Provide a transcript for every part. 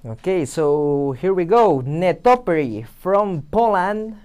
Okay, so here we go. Netopery from Poland.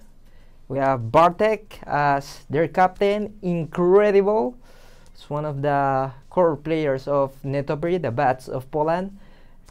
We have Bartek as their captain. Incredible. It's one of the core players of Netopery, the Bats of Poland.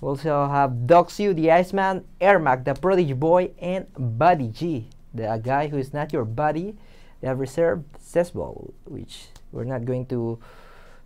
We also have Doxiu, the Iceman, Ermac, the Prodigy Boy, and Buddy G, the guy who is not your buddy. They have reserved Cesbol, which we're not going to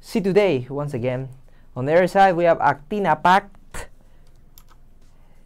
see today once again. On the other side, we have Actina Pact,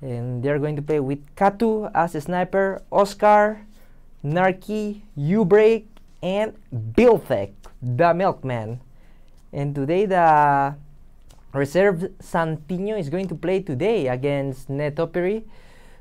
and they're going to play with Katu as a sniper, Oscar, Narky, U-Break, and Bilthek, the Milkman. And today the reserve Santino is going to play today against Netopery.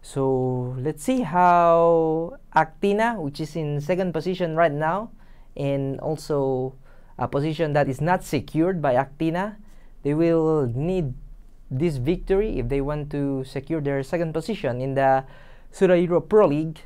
So let's see how Actina, which is in second position right now, and also a position that is not secured by Actina, they will need this victory if they want to secure their second position in the Zula Europe Pro League.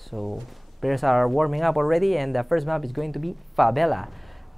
So players are warming up already and the first map is going to be Favela.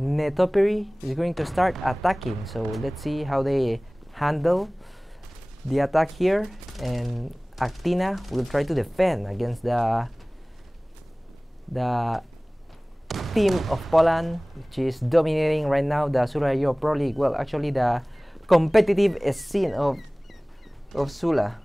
Netoperi is going to start attacking so let's see how they handle the attack here and Actina will try to defend against the the team of Poland which is dominating right now the Europe Pro League well actually the competitive scene of of Zula.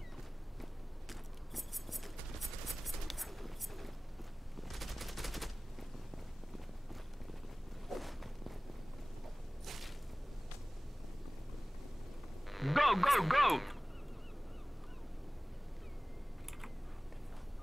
Go, go, go!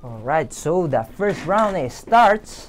Alright, so the first round starts.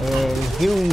And here we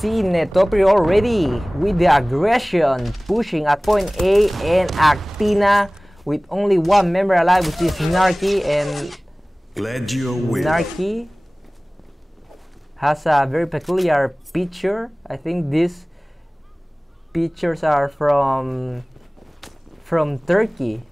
see Netopery already with the aggression pushing at point A and Actina with only one member alive which is Narky and Glad you're with. Narky has a very peculiar picture. I think these pictures are from from Turkey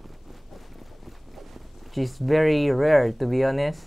which is very rare to be honest.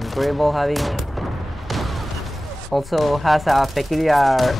Incredible having also has a peculiar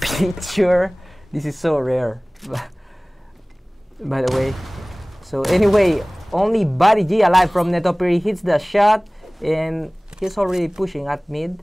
picture. This is so rare, by the way. So anyway, only Buddy G alive from Netopery hits the shot and he's already pushing at mid.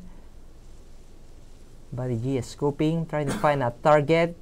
Buddy G is scoping, trying to find a target.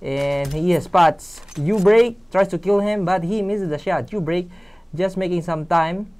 And he spots U-Break, tries to kill him, but he misses the shot. U-Break just making some time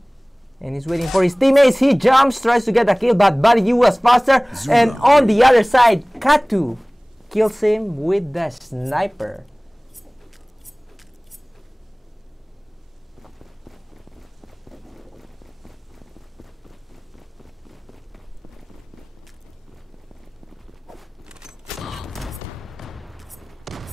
and he's waiting for his teammates. He jumps, tries to get a kill, but Buddy U was faster. Zula. And on the other side, Katu kills him with the sniper.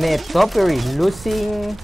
Netopery losing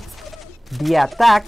the attack.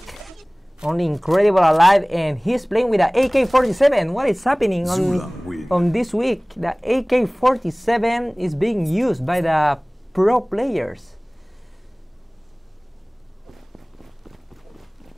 Only Incredible alive and he's playing with the AK-47. What is happening on, on this week? The AK-47 is being used by the pro players.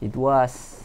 It was...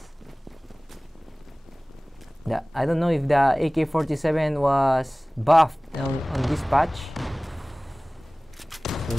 The, I don't know if the AK-47 was buffed on, on this patch.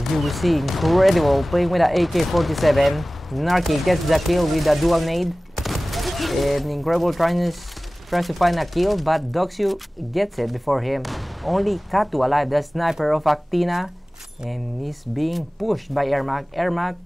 So will see Incredible playing with the AK-47. Narky gets the kill with a dual nade. And Incredible tries, tries to find a kill, but Doxiu gets it before him. Only Katu alive, the sniper of Actina. And he's being pushed by Ermac. Ermac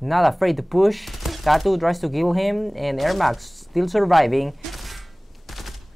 not afraid to push. Katu tries to kill him, and Ermac still surviving.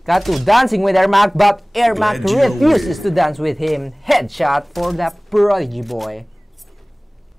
Katu dancing with Ermac, but Ermac refuses to dance with him. Headshot for the Prodigy boy.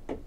Oh,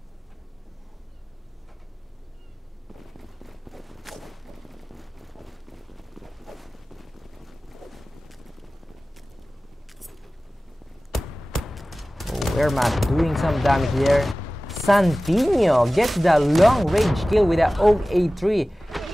Ermac doing some damage there. Santino gets the long range kill with the AUG A3.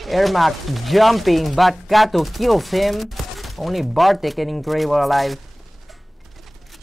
Ermac jumping, but Katu kills him. Only Bartek and Incredible alive.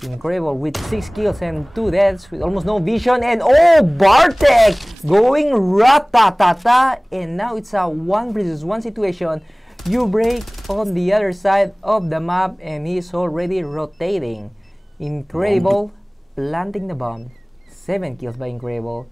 Incredible with 6 kills and 2 deaths with almost no vision. And oh, Bartek going ratatata, and now it's a one versus one situation. U-Break on the other side of the map, and he's already rotating. Incredible, planting the bomb. Seven kills by Incredible.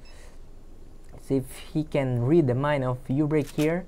See if he can read the mind of Ubreak here.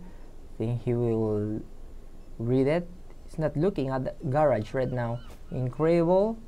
Think he will read it. He's not looking at the garage right now. Incredible.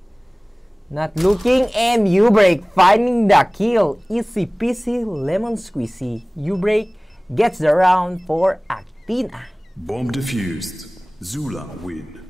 Not looking and Ubreak finding the kill. Easy peasy lemon squeezy. Ubreak gets the round for Actina. Bomb defused. Zula win.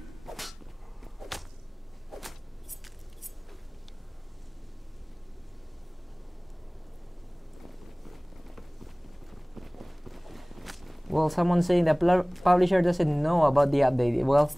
Well, someone saying the publisher doesn't know about the update. Well,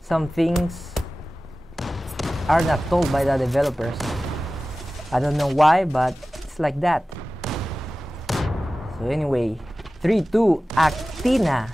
some things are not told by the developers. I don't know why, but it's like that. So anyway, 3-2 Actina.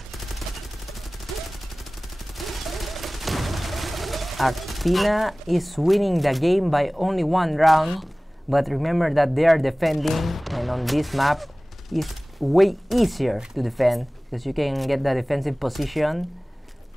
Actina is winning the game by only one round, but remember that they are defending and on this map it's way easier to defend because you can get the defensive position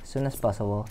as soon as possible.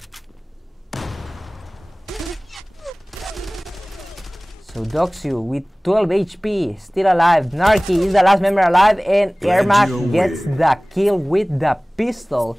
So Doxu with 12 HP, still alive. Narky is the last member alive, and Ermac gets the kill with the pistol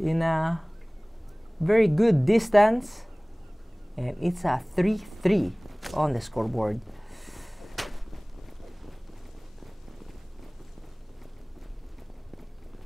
in a very good distance, and it's a 3-3 on the scoreboard.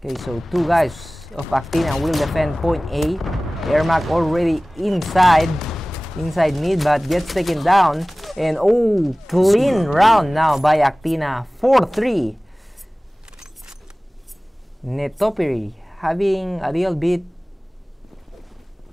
Okay, so two guys of Actina will defend point A. Ermac already inside, inside mid, but gets taken down. And oh, clean round now by Actina. 4-3. Netopery having a little bit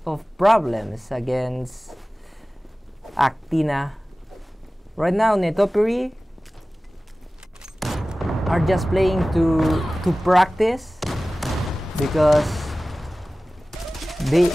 of problems against Actina. Right now, Netopery are just playing to to practice because they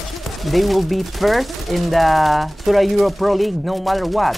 they will be first in the Zula Euro Pro League no matter what.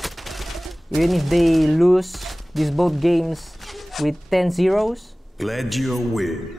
Even if they lose these both games with 10 zeros, Glad you win.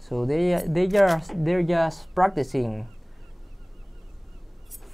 so they they just they're just practicing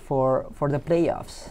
for for the playoffs.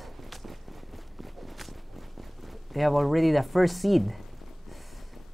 They have already the first seed.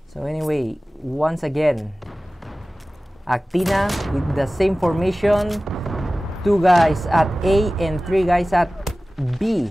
So anyway, once again, Actina with the same formation, two guys at A and three guys at B.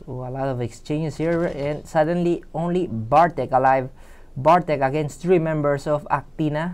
So a lot of exchanges here, and suddenly only Bartek alive. Bartek against three members of Actina.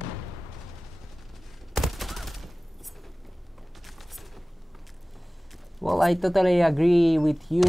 Well, I totally agree with you,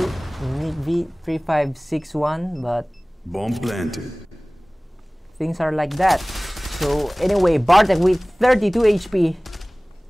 MidV3561, but Bomb planted. Things are like that. So anyway, Bartek with 32 HP,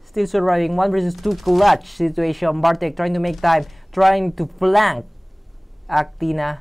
still surviving one versus two clutch situation. Bartek trying to make time, trying to flank Actina.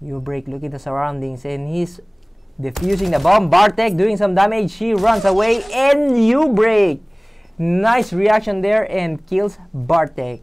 U-Break, look at the surroundings, and he's defusing the bomb. Bartek doing some damage. He runs away, and U-Break. Nice reaction there, and kills Bartek.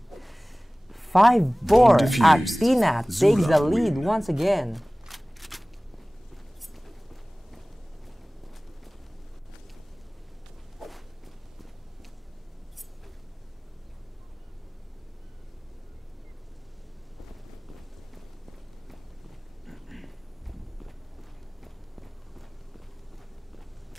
5 4. Actina takes the lead win. once again.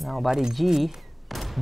Now Buddy G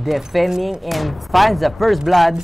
defending and finds the first blood.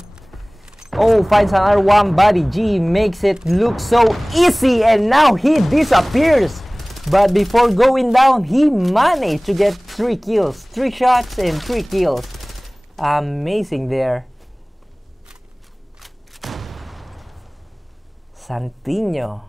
Oh, finds another one. Buddy G makes it look so easy and now he disappears. But before going down, he managed to get three kills. Three shots and three kills. Amazing there. Santino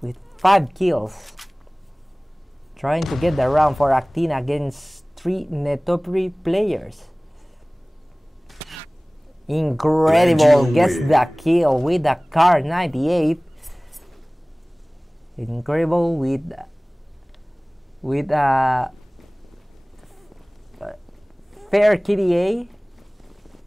with five kills. Trying to get the round for Actina against three Netopery players. Incredible gets the kill with the Kar 98. Incredible with with uh, fair KDA.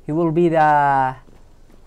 He will be the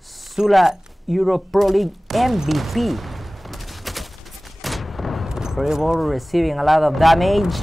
Zula Euro Pro League MVP. Incredible receiving a lot of damage,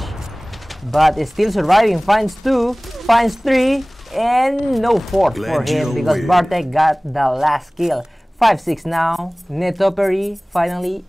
but is still surviving. Finds two, finds three, and no fourth for him because. Bartek got the last kill. 5-6 now. Netopery finally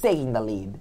taking the lead.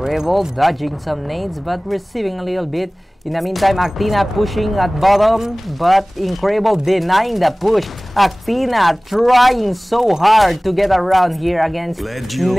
Gravel dodging some nades but receiving a little bit. In the meantime, Actina pushing at bottom, but Incredible denying the push. Actina trying so hard to get around here against you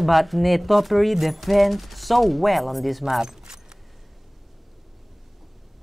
but Netopery defend so well on this map.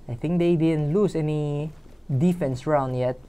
I think they didn't lose any defense round yet.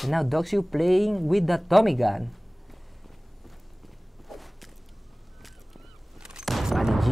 And now Doxu playing with the Tommy gun.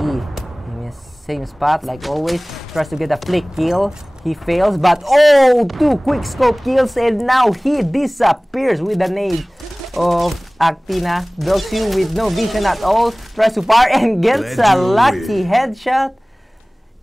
In his same spot like always tries to get a flick kill. He fails, but oh, two quick scope kills, and now he disappears with the nade of Actina. Doxu with no vision at all tries to fire and gets Glad a lucky win. headshot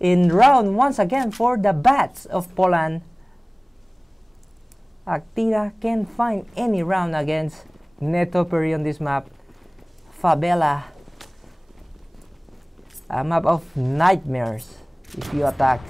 in round once again for the bats of Poland. Actina can't find any round against Netopery on this map. Favela. A map of nightmares if you attack.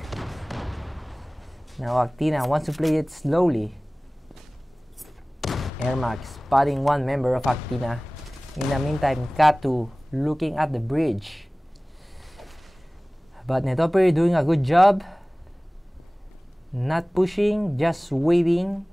Now Actina wants to play it slowly. Ermac spotting one member of Actina. In the meantime, Katu looking at the bridge. But Netopery doing a good job. Not pushing, just waving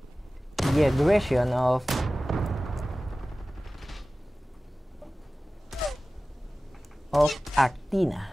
the aggression of of Actina.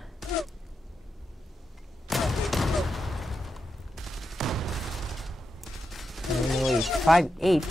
Anyway, 5-8.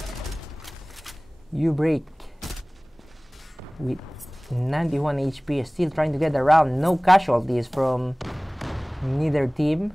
U-Break with 91 HP, still trying to get around. No casualties from neither team.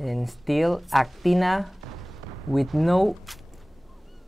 And still Actina with no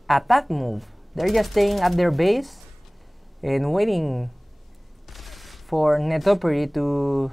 attack move. They're just staying at their base and waiting for Netopery to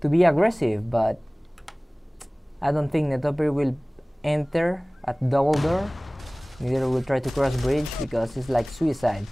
to be aggressive, but I don't think Netopery will enter at double door. Neither will try to cross bridge because it's like suicide.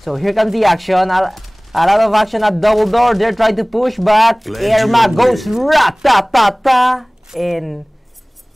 So here comes the action. A, a lot of action at double door. They're trying to push, but Irma goes win. rat-ta-ta-ta and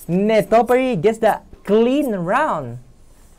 Netopery gets the clean round.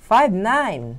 5-9.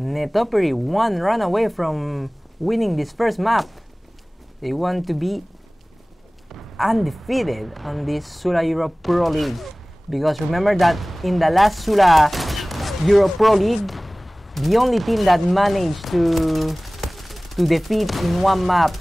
Netopery one run away from winning this first map. They want to be undefeated on this Zula Euro Pro League. Because remember that in the last Zula Euro Pro League, the only team that managed to to defeat in one map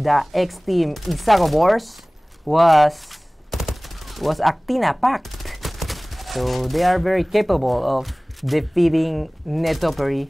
the ex team Isago Bors was was Actina Pact. So they are very capable of defeating Netopery.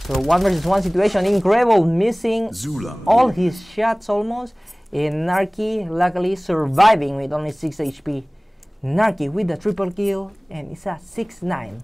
So one versus one situation, incredible, missing Zula all his shots almost. And Narki luckily surviving with only 6 HP. Narki with the triple kill and it's a 6-9.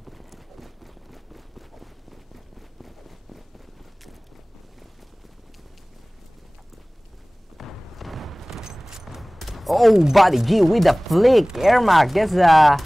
Oh, Buddy G with the flick. Ermac gets the,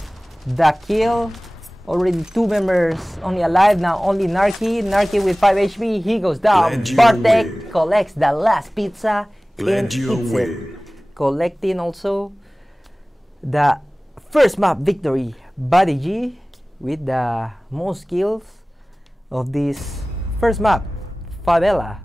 the kill. Already two members only alive. Now only Narki. Narki with 5 HP. He goes down. Bartek collects the last pizza. and Glad you eats it. Collecting also the first map victory. Buddy G with the most kills of this first map. Favela.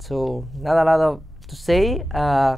So not a lot of to say. Uh,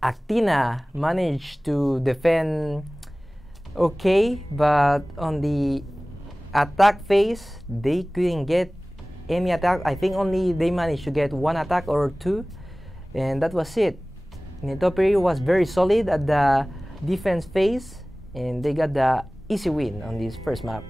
Actina managed to defend okay, but on the attack phase, they couldn't get any attack. I think only they managed to get one attack or two, and that was it. Netopery was very solid at the defense phase, and they got the easy win on this first map.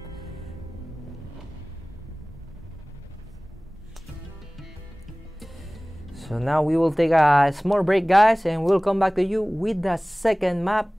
So now we will take a small break guys and we'll come back to you with the second map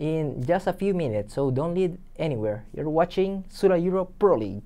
in just a few minutes. So don't leave anywhere. You're watching Zula Europe Pro League.